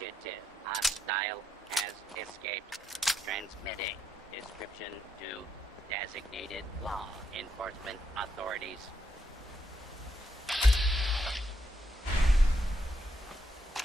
Fugitive. Hostile has escaped. Transmitting. Description to designated law enforcement authorities.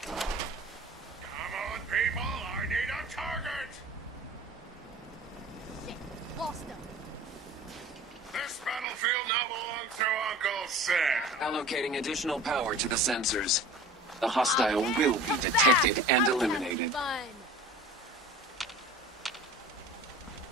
Come on, people! I need a target! Shit, lost him. This battlefield now belongs to Uncle Sam. Allocating additional power to the sensors. The hostile will be detected and eliminated.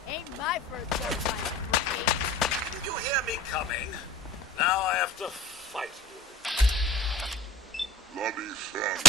Ain't my first gunfight, Ricky. You hear me coming? Now I have to fight you. Bloody Sam.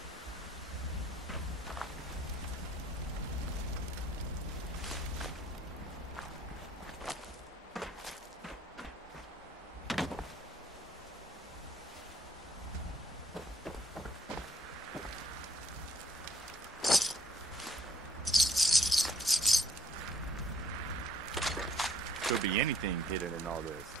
Could be anything hidden in all this.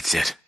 That's it.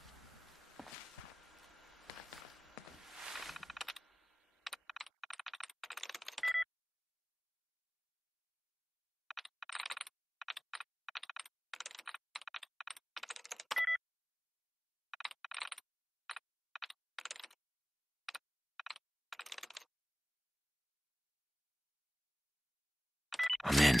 I'm in.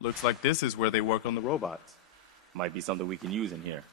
Looks like this is where they work on the robots. Might be something we can use in here.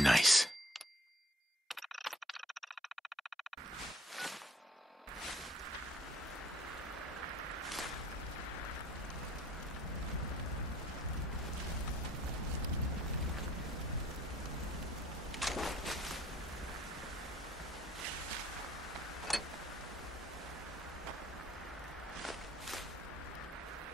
Nice.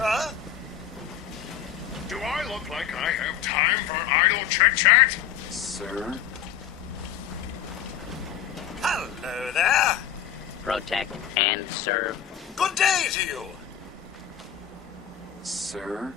Sir? Do I look like I have time for idle chit chat? Sir? Hello there. Protect and serve. Good day to you. Sir?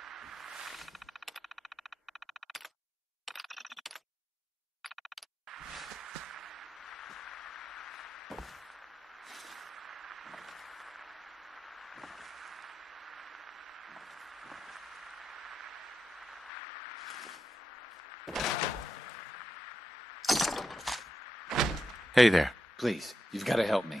Hey there. Please, you've got to help me.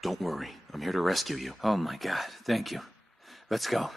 Don't worry. I'm here to rescue you. Oh my god, thank you. Let's go.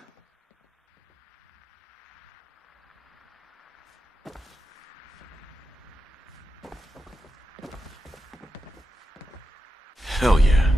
Hell yeah.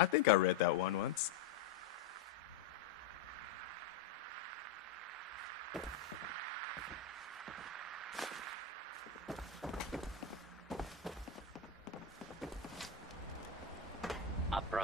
I think I read that one once.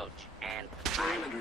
Approach and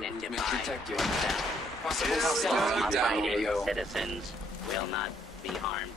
identify yourself. Possible hostile down, Abiding citizens will not be harmed.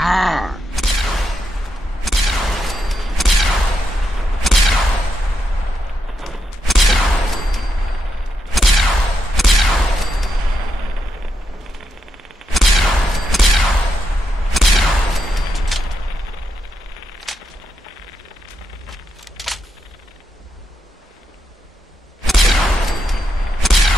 二